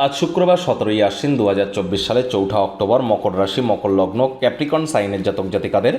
আজ শুক্রবার সতেরোই আশ্বিন দু হাজার চব্বিশ সালের চৌঠা অক্টোবর মকর রাশি, মকর লগ্ন, ক্যাপ্রিকন সাইনের জাতক জাতিকাদের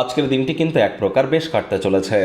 আজকের দিনটি কিন্তু এক প্রকার বেশ কাটতে চলেছে।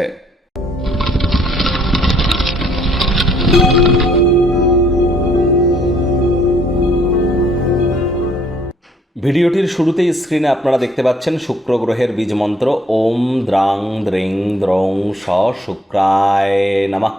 ভিডিওটির শুরুতেই স্ক্রিনে আপনারা দেখতে পাচ্ছেন শুক্র গ্রহের বীজ মন্ত্র, ওম দ্রাং দ্রিং দ্রং স শুক্রায় নামা।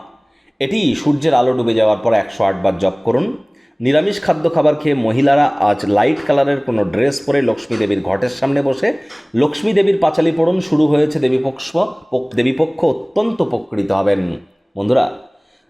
এটি সূর্যের আলো ডুবে যাওয়ার পর একশো আটবার জপ করুন। নিরামিষ খাদ্য খাবার খেয়ে মহিলারা আজ লাইট কালারের কোনো ড্রেস পরে লক্ষ্মী দেবীর ঘটের সামনে বসে। লক্ষ্মী দেবীর পাঁচালি পড়ুন, শুরু হয়েছে দেবীপক্ষ দেবীপক্ষ অত্যন্ত উপকৃত হবেন। বন্ধুরা,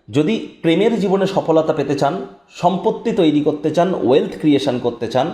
যদি প্রেমের জীবনে সফলতা পেতে চান, সম্পত্তি তৈরি করতে চান ওয়েলথ ক্রিয়েশন করতে চান,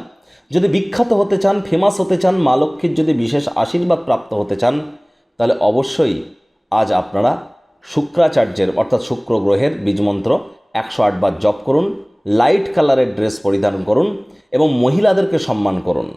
যদি বিখ্যাত হতে চান ফেমাস হতে চান, মা লক্ষ্মীর যদি বিশেষ আশীর্বাদ প্রাপ্ত হতে চান, তাহলে অবশ্যই আজ আপনারা শুক্রাচার্যের, অর্থাৎ শুক্র গ্রহের বীজমন্ত্র একশো আটবার জপ করুন। লাইট কালারের ড্রেস পরিধান করুন এবং মহিলাদেরকে সম্মান করুন।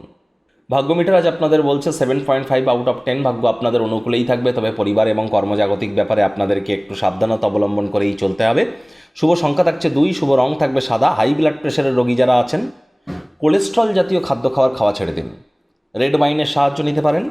ভাগ্যমিটার আজ আপনাদের বলছে seven point five out of ten ভাগ্য আপনাদের অনুকূলেই থাকবে, তবে পরিবার এবং কর্মজাগতিক ব্যাপারে আপনাদেরকে একটু সাবধানতা অবলম্বন করেই চলতে হবে। শুভ সংখ্যা থাকছে দুই, শুভ রং থাকবে সাদা হাই ব্লাড প্রেশারের রোগী যারা আছেন কোলেস্ট্রল জাতীয় খাদ্য খাওয়ার খাওয়া ছেড়ে দিন। রেড ওয়াইনের সাহায্য নিতে পারেন।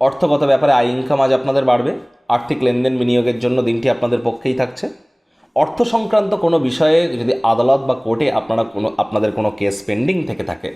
অর্থগত ব্যাপারে আয় ইনকাম আজ আপনাদের বাড়বে। আর্থিক লেনদেন বিনিয়োগের জন্য দিনটি আপনাদের পক্ষেই থাকছে। অর্থ সংক্রান্ত কোনো বিষয়ে যদি আদালত বা কোর্টে আপনারা কোনো, আপনাদের কোনো কেস পেন্ডিং থেকে থাকে,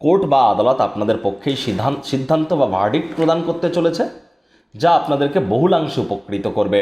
কোর্ট বা আদালত আপনাদের পক্ষেই সিদ্ধান্ত সিদ্ধান্ত বা ভার্ডিক্ট প্রদান করতে চলেছে, যা আপনাদেরকে বহুলাংশে উপকৃত করবে।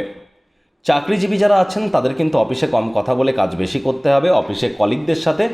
চাকরিজীবী যারা আছেন, তাদের কিন্তু অফিসে কম কথা বলে কাজ বেশি করতে হবে, অফিসে কলিগদের সাথে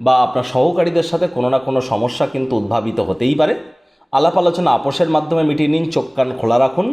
বা আপনার সহকারীদের সাথে কোনো না কোনো সমস্যা কিন্তু উদ্ভাবিত হতেই পারে। আলাপ আলোচনা আপোষের মাধ্যমে মিটিয়ে নিন, চোখ কান খোলা রাখুন।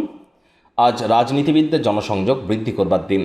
আজ রাজনীতিবিদদের জনসংযোগ বৃদ্ধি করবার দিন।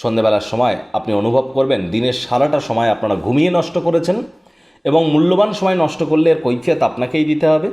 সন্ধেবেলার সময় আপনি অনুভব করবেন দিনের সারাটা সময় আপনারা ঘুমিয়ে নষ্ট করেছেন এবং মূল্যবান সময় নষ্ট করলে এর কৈফিয়ত আপনাকেই দিতে হবে।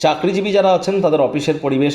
চাকরিজীবী যারা আছেন, তাদের অফিসের পরিবেশ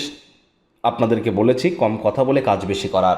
আপনাদেরকে বলেছি, কম কথা বলে কাজ বেশি করার।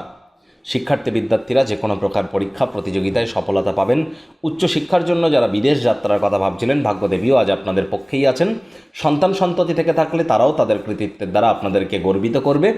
শিক্ষার্থী বিদ্যার্থীরা যে কোনো প্রকার পরীক্ষা, প্রতিযোগিতায় সফলতা পাবেন। উচ্চশিক্ষার জন্য যারা বিদেশ যাত্রার কথা ভাবছিলেন, ভাগ্যদেবীও আজ আপনাদের পক্ষেই আছেন। সন্তান সন্ততি থেকে থাকলে তারাও তাদের কৃতিত্বের দ্বারা আপনাদেরকে গর্বিত করবে।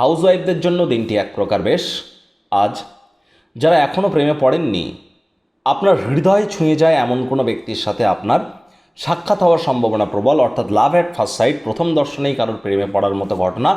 হাউসওয়াইফদের জন্য দিনটি এক প্রকার বেশ। আজ যারা এখনও প্রেমে পড়েননি, আপনার হৃদয় ছুঁয়ে যায় এমন কোনো ব্যক্তির সাথে আপনার সাক্ষাৎ হওয়ার সম্ভাবনা প্রবল, অর্থাৎ লাভ অ্যাট ফার্স্ট সাইট প্রথম দর্শনেই কারোর প্রেমে পড়ার মতো ঘটনা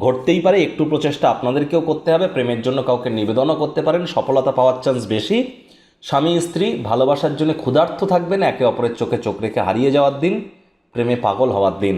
ঘটতেই পারে। একটু প্রচেষ্টা আপনাদেরকেও করতে হবে, প্রেমের জন্য কাউকে নিবেদনও করতে পারেন, সফলতা পাওয়ার চান্স বেশি। স্বামী, স্ত্রী ভালোবাসার জন্য ক্ষুধার্থ থাকবেন, একে অপরের চোখে চোখ রেখে হারিয়ে যাওয়ার দিন, প্রেমে পাগল হওয়ার দিন।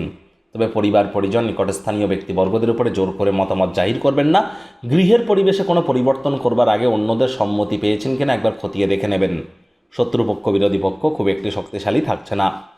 তবে পরিবার, পরিজন, নিকটস্থানীয় ব্যক্তিবর্গদের উপরে জোর করে মতামত জাহির করবেন না। গৃহের পরিবেশে কোনো পরিবর্তন করবার আগে অন্যদের সম্মতি পেয়েছেন কিনা একবার খতিয়ে দেখে নেবেন। শত্রুপক্ষ, বিরোধী পক্ষ খুব একটি শক্তিশালী থাকছে না।